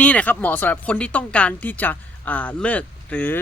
นี้นะครับเหมาะสำหรับคนที่ต้องการที่จะเลิกหรือ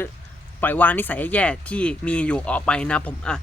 ปล่อยวางนิสัยแย่ๆที่มีอยู่ออกไปนะผมอะ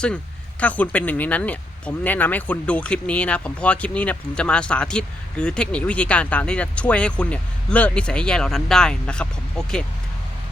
ซึ่งถ้าคุณเป็นหนึ่งในนั้นเนี่ยผมแนะนำให้คุณดูคลิปนี้นะผมเพราะว่าคลิปนี้เนี่ยผมจะมาสาธิต หรือเทคนิควิธีการต่างๆที่จะช่วยให้คุณเนี่ยเลิกนิสัยแย่เหล่านั้นได้นะครับผมโอเค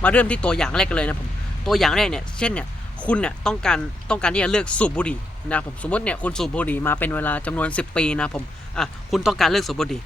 มาเริ่มที่ตัวอย่างแรกกันเลยนะผมตัวอย่างแรกเนี่ยเช่นเนี่ยคุณเนี่ยต้องการต้องการที่จะเลิกสูบบุหรี่นะผมสมมติเนี่ยคุณสูบบุหรี่มาเป็นเวลาจำนวน 10 ปีนะผมอะคุณต้องการเลิกสูบบุหรี่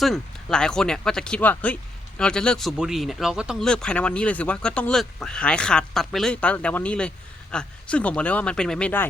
ซึ่งหลายคนเนี่ยก็จะคิดว่าเฮ้ยเราจะเลิกสูบบุหรี่เนี่ยเราก็ต้องเลิกภายในวันนี้เลยสิว่าก็ต้องเลิกหายขาดตัดไปเลยตัดแต่วันนี้เลยอะซึ่งผมบอกเลยว่ามันเป็นไปไม่ได้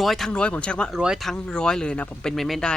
ร้อยทั้งร้อยผมใช้คำว่าร้อยทั้งร้อยเลยนะผมเป็นไปไม่ได้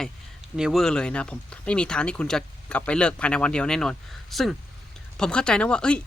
never เลยนะผมไม่มีทางที่คุณจะกลับไปเลิกภายในวันเดียวแน่นอน ซึ่งผมเข้าใจนะว่า เอ้ย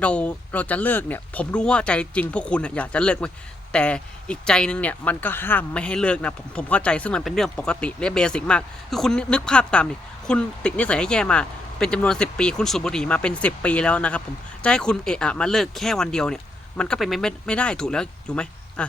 เราเราจะเลิกเนี่ย ผมรู้ว่าใจจริงพวกคุณน่ะอยากจะเลิกไว้ แต่อีกใจหนึงเนี่ยมันก็ห้ามไม่ให้เลิกนะผมผมเข้าใจซึ่งมันเป็นเรื่องปกติและเบสิกมาก คือคุณนึกภาพตามดิคุณติดนิสัยแย่มาเป็นจำนวน 10 ปี คุณสูบบุหรี่มาเป็น 10 ปีแล้วนะครับผมจะให้คุณเอะอะมาเลิกแค่วันเดียวเนี่ย มันก็เป็นไม่ไม่ได้ถูกแล้วอยู่ไหมอะ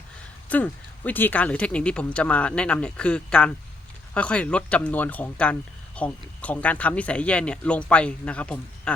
ซึ่งวิธีการหรือเทคนิคที่ผมจะมาแนะนำเนี่ยคือการค่อยๆ ลดจำนวนของการของของการทำนิสัยแย่เนี่ยลงไปนะครับผมอะ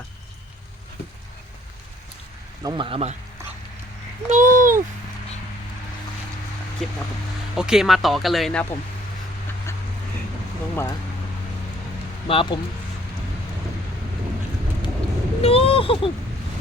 น้องหมามานู คลิปนะผมโอเคมาต่อกันเลยนะผมน้องหมาหมาผมนู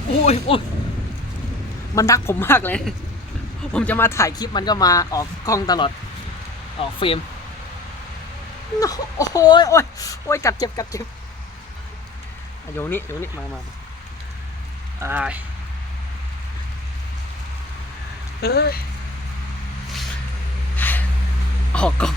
โอ้ยโอ้ยมันรักผมมากเลย ผมจะมาถ่ายคลิปมันก็มาออกกล้องตลอด ออกเฟรมโน้โอ้ยโอ้ยโอ้ยกัดเจ็บกัดเจ็บอะโยนี่โยนี่มามามาอ้ายเฮ้ย ออกกล้อง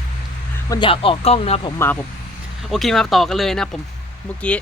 มันอยากออกกล้องนะผมมาผม โอเคมาต่อกันเลยนะผมเมื่อกี้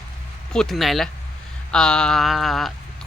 พูดถึงไหนแล้วอ่า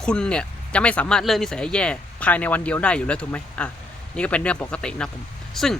คุณเนี่ยจะไม่สามารถเลิกนิสัยแย่ภายในวันเดียวได้อยู่แล้วถูกไหมอะนี่ก็เป็นเรื่องปกตินะผม ซึ่ง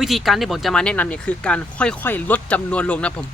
วิธีการที่ผมจะมาแนะนำเนี่ยคือการค่อยๆ ลดจำนวนลงนะผม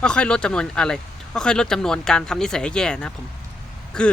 ค่อยๆลดจำนวนอะไร ค่อยๆลดจำนวนการทำนิสัยแย่นะผม คือ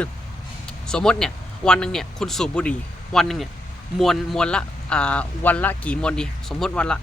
สมมติเนี่ยวันหนึ่งเนี่ยคุณสูบบุหรี่วันหนึ่งเนี่ยมวลมวลละอ่าวันละกี่มวลดี สมมติวันละ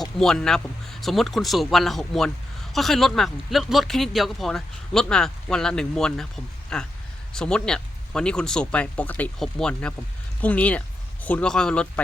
หกมวลนะครับผมสมมติคุณสูบวันละหกมวลค่อยๆลดมาผมลดลดแค่นิดเดียวก็พอนะลดมาวันละหนึ่งมวลนะผมอะสมมติเนี่ยวันนี้คุณสูบไปปกติหกมวลนะผมพรุ่งนี้เนี่ยคุณก็ค่อยๆลดไป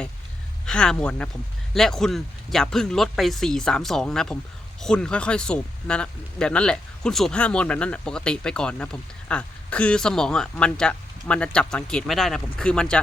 ห้ามวลนะผมและคุณอย่าพิ่งลดไปสี่สามสองนะผมคุณค่อยๆสูบนะนะแบบนั้นแหละ คุณสูบห้ามวลแบบนั้นปกติไปก่อนนะผมอะคือสมองอะมันจะมันจะจับสังเกตไม่ได้นะผมคือมันจะ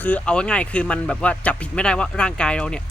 คือเอาง่ายคือมันแบบว่าจับผิดไม่ได้ว่าร่างกายเราเนี่ย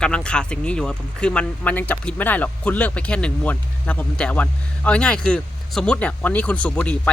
อ่ากำลังขาดสิ่งนี้อยู่ครับผมคือมันมันยังจับผิดไม่ได้หรอกคุณเลิกไปแค่หนึ่งมวนนะผมแต่วัน เอาง่ายๆคือ สมมติเนี่ยวันนี้คุณสูบบุหรี่ไป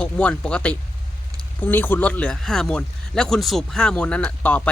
หกมวนปกติพรุ่งนี้คุณลดเหลือห้ามวน แล้วคุณสูบห้ามวนนั้นอะต่อไป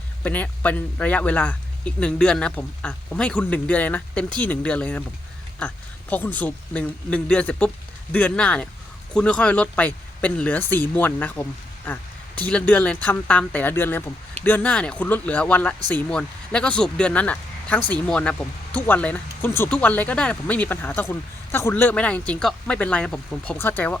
เป็นระยเป็นระยะเวลาอีกหนึ่งเดือนนะผมอะผมให้คุณหนึ่งเดือนเลยนะเต็มที่หนึ่งเดือนเลยนะผมอะพอคุณสูบหนึ่งหนึ่งเดือนเสร็จปุ๊บเดือนหน้าเนี่ย คุณค่อยๆลดไปเป็นเหลือสี่มวนนะครับผมอะทีละเดือนเลยทำตามแต่ละเดือนเลยผม เดือนหน้าเนี่ยคุณลดเหลือวันละสี่มวน แล้วก็สูบเดือนนั้นอะทั้งสี่มวนนะผมทุกวันเลยนะคุณสูบทุกวันเลยก็ได้นะผมไม่มีปัญหาถ้าคุณ ถ้าคุณเลิกไม่ได้จริงๆก็ไม่เป็นไรนะผมผมผมเข้าใจว่า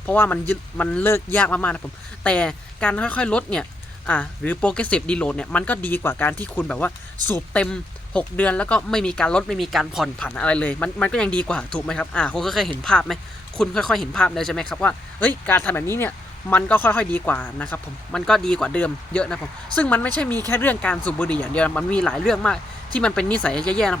เพราะว่ามันมันเลิกยากมากๆนะผม แต่การค่อยๆลดเนี่ยอ่าหรือ progressive deload เนี่ยมันก็ดีกว่าการที่คุณแบบว่าสูบเต็ม 6 เดือนแล้วก็ไม่มีการลดไม่มีการผ่อนผันอะไรเลย มันมันก็ยังดีกว่าถูกไหมครับอ่าคุณก็เคยเห็นภาพไหมคุณค่อยๆเห็นภาพเลยใช่ไหมครับว่าเฮ้ยการทำแบบนี้เนี่ย มันก็ค่อยๆดีกว่านะครับผมมันก็ดีกว่าเดิมเยอะนะผมซึ่งมันไม่ใช่มีแค่เรื่องการสูบบุหรี่อย่างเดียวมันมีหลายเรื่องมาก ที่มันเป็นนิสัยแย่ๆนะ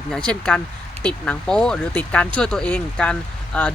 ผมอย่างเช่นการติดหนังโป๊หรือติดการช่วยตัวเอง การ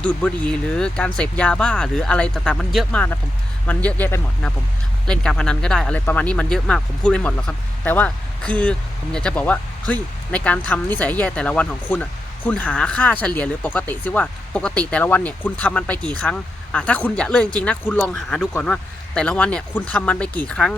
ดูดบุหรี่หรือการเสพยาบ้าหรืออะไรต่างๆ มันเยอะมากนะผมมันเยอะแยะไปหมดนะผมเล่นการพนันก็ได้อะไรประมาณนี้มันเยอะมากผมพูดไม่หมดหรอกครับ แต่ว่าคือผมอยากจะบอกว่าเฮ้ยในการทำนิสัยแย่แต่ละวันของคุณอะคุณหาค่าเฉลี่ยหรือปกติซิว่าปกติแต่ละวันเนี่ยคุณทำมันไปกี่ครั้ง อะถ้าคุณอยากเลิกจริงๆนะคุณลองหาดูก่อนว่า แต่ละวันเนี่ยคุณทำมันไปกี่ครั้ง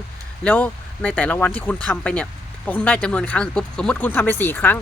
แล้วในแต่ละวันที่คุณทำไปเนี่ยพอคุณได้จำนวนครั้งเสร็จปุ๊บสมมติคุณทำไปสี่ครั้ง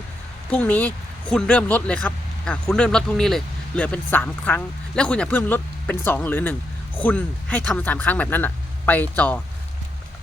พรุ่งนี้คุณเริ่มลดเลยครับอะคุณเริ่มลดพรุ่งนี้เลย เหลือเป็นสามครั้ง แล้วคุณอย่าเพิ่มลดเป็นสองหรือหนึ่งคุณให้ทำสามครั้งแบบนั้นอะ ไปจ่อ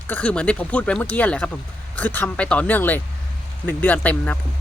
ก็คือเหมือนที่ผมพูดไปเมื่อกี้แหละครับผมคือทำไปต่อเนื่องเลยหนึ่งเดือนเต็มนะผม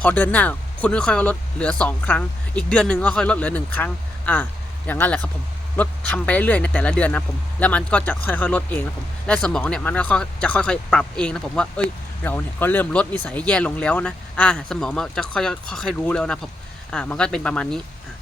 พอเดือนหน้าคุณค่อยๆลดเหลือสองครั้ง อีกเดือนหนึ่งก็ค่อยลดเหลือหนึ่งครั้ง อ่า อย่างนั้นแหละครับผมลดทำไปเรื่อยๆในแต่ละเดือนนะผม แล้วมันก็จะค่อยๆลดเองนะผม และสมองเนี่ยมันก็จะค่อยๆปรับเองนะผมว่า เอ้ย เราเนี่ยก็เริ่มลดนิสัยแย่ลงแล้วนะ อ่า สมองมันจะค่อยๆค่อยๆรู้แล้วนะผม อ่า มันก็เป็นประมาณนี้ อ่า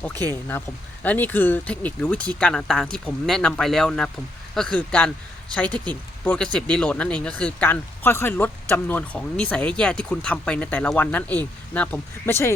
โอเคนะผม และนี่คือเทคนิคหรือวิธีการต่างๆ ที่ผมแนะนำไปแล้วนะผม ก็คือการใช้เทคนิค progressive reload นั่นเองก็คือการค่อยๆ ลดจำนวนของนิสัยแย่ที่คุณทำไปในแต่ละวันนั่นเองนะผม ไม่ใช่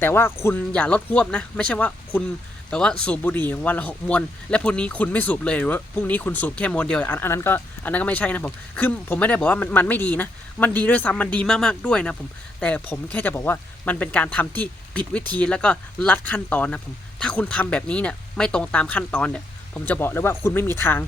แต่ว่าคุณอย่าลดหวบนะ ไม่ใช่ว่าคุณ แบบว่าสูบบุหรี่วันละหกมวน และพรุ่งนี้คุณไม่สูบเลยหรือว่าพรุ่งนี้คุณสูบแค่มวนเดียวอันอันนั้นก็อันนั้นก็ไม่ใช่นะผมคือผมไม่ได้บอกว่ามันมันไม่ดีนะ มันดีด้วยซ้ำมันดีมากๆด้วยนะผม แต่ผมแค่จะบอกว่ามันเป็นการทำที่ผิดวิธีแล้วก็ลัดขั้นตอนนะผม ถ้าคุณทำแบบนี้เนี่ยไม่ตรงตามขั้นตอนเนี่ย ผมจะบอกเลยว่าคุณไม่มีทาง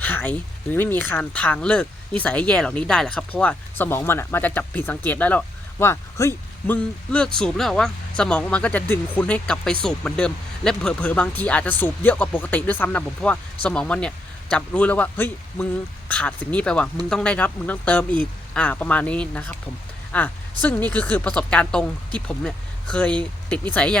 หายหรือไม่มีการทางเลิกนิสัยแย่เหล่านี้ได้แหละครับเพราะว่าสมองมันอะมันจะจับผิดสังเกตได้แล้วว่าเฮ้ยมึงเลิกสูบแล้วว่า สมองมันก็จะดึงคุณให้กลับไปสูบเหมือนเดิม และเผลอๆบางทีอาจจะสูบเยอะกว่าปกติด้วยซ้ำนะผมเพราะว่าสมองมันเนี่ยจับรู้แล้วว่าเฮ้ยมึงขาดสิ่งนี้ไปว่ะมึงต้องได้รับมึงต้องเติมอีกอ่าประมาณนี้นะครับผมอ่าซึ่งนี่คือคือประสบการณ์ตรงที่ผมเนี่ยเคยติดนิสัยแย่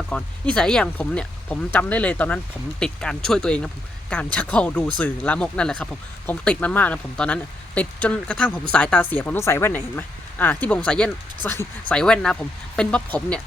มาก่อน นิสัยอย่างผมเนี่ยผมจำได้เลยตอนนั้นผมติดการช่วยตัวเองนะผมการชักเขว้าดูสื่อลามกนั่นแหละครับผมผมติดมันมากนะผมตอนนั้นติดจนกระทั่งผมสายตาเสียผมต้องใส่แว่นไหนเห็นไหมอ่าที่ผมใส่เย็นใส่แว่นนะผมเป็นเพราะผมเนี่ย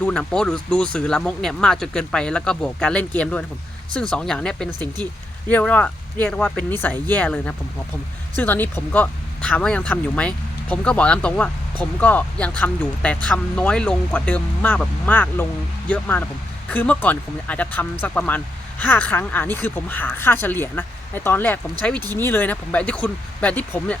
ดูหนังโป๊ดูดูสื่อละมกเนี่ยมากจนเกินไปแล้วก็บวกการเล่นเกมด้วยนะผมซึ่งสองอย่างเนี่ยเป็นสิ่งที่เรียกว่าเรียกว่าเป็นนิสัยแย่เลยนะผมของผม ซึ่งตอนนี้ผมก็ถามว่ายังทำอยู่ไหมผมก็บอกตามตรงว่า ผมก็ยังทำอยู่แต่ทำน้อยลงกว่าเดิมมากแบบมากลงเยอะมากนะผมคือเมื่อก่อนผมอาจจะทำสักประมาณ 5 ครั้งอ่านี่คือผมหาค่าเฉลี่ยนะในตอนแรกผมใช้วิธีนี้เลยนะผมแบบที่คุณแบบที่ผมเนี่ย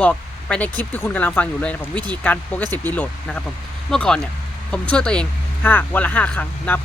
บอกไปในคลิปที่คุณกำลังฟังอยู่เลยนะผมวิธีการโปรแกรมรีโหลดนะครับผมเมื่อก่อนเนี่ย ผมช่วยตัวเอง 5 วันละ 5 ครั้งนะครับ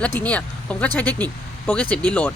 และทีเนี้ยผมก็ใช้เทคนิค progressive reload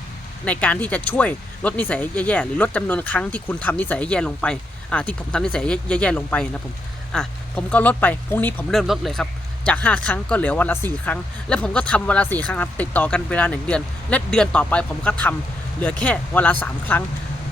ในการที่จะช่วยลดนิสัยแย่ๆหรือลดจำนวนครั้งที่คุณทำนิสัยแย่ๆลงไปอ่าที่ผมทำนิสัยแย่ๆลงไปนะผมอะผมก็ลดไปพรุ่งนี้ผมเริ่มลดเลยครับจาก 5 ครั้งก็เหลือวันละ4ครั้ง และผมก็ทำวันละ4ครั้งครับติดต่อกันเวลา 1 เดือน และเดือนต่อไปผมก็ทำเหลือแค่วันละ3ครั้ง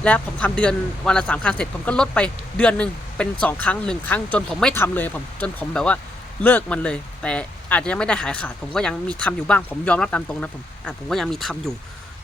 และผมทำเดือนวันละสามครั้งเสร็จ ผมก็ลดไปเดือนหนึ่งเป็น 2 ครั้ง 1 ครั้ง จนผมไม่ทำเลยผมจนผมแบบว่า เลิกมันเลย แต่อาจจะยังไม่ได้หายขาด ผมก็ยังมีทำอยู่บ้าง ผมยอมรับตามตรงนะผมอ่าผมก็ยังมีทำอยู่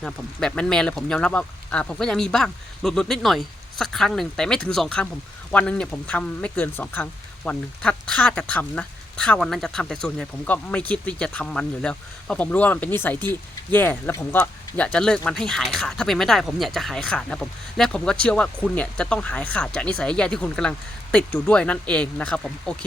นะผมแบบแมนๆเลยผมยอมรับว่าอ่าผมก็ยังมีบ้างหลุดหลุดนิดหน่อยสักครั้งหนึ่งแต่ไม่ถึงสองครั้งผม วันหนึ่งเนี่ยผมทำไม่เกินสองครั้งวันหนึ่งถ้าถ้าจะทำนะถ้าวันนั้นจะทำแต่ส่วนใหญ่ผมก็ไม่คิดที่จะทำมันอยู่แล้ว เพราะผมรู้ว่ามันเป็นนิสัยที่แย่ แล้วผมก็อยากจะเลิกมันให้หายขาด ถ้าเป็นไม่ได้ผมอยากจะหายขาดนะผม และผมก็เชื่อว่าคุณเนี่ยจะต้องหายขาดจากนิสัยแย่ที่คุณกำลังติดอยู่ด้วยนั่นเองนะครับผม โอเค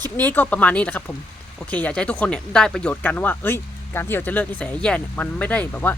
คลิปนี้ก็ประมาณนี้แหละครับผม โอเค อยากให้ทุกคนเนี่ยได้ประโยชน์กันว่า เอ้ย การที่เราจะเลิกนิสัยแย่เนี่ยมันไม่ได้แบบว่า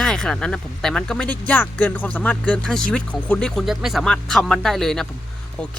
ง่ายขนาดนั้นนะผม แต่มันก็ไม่ได้ยากเกินความสามารถเกินทั้งชีวิตของคุณที่คุณจะไม่สามารถทำมันได้เลยนะผม โอเค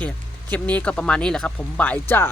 คลิปนี้ก็ประมาณนี้แหละครับ ผมบายจ้า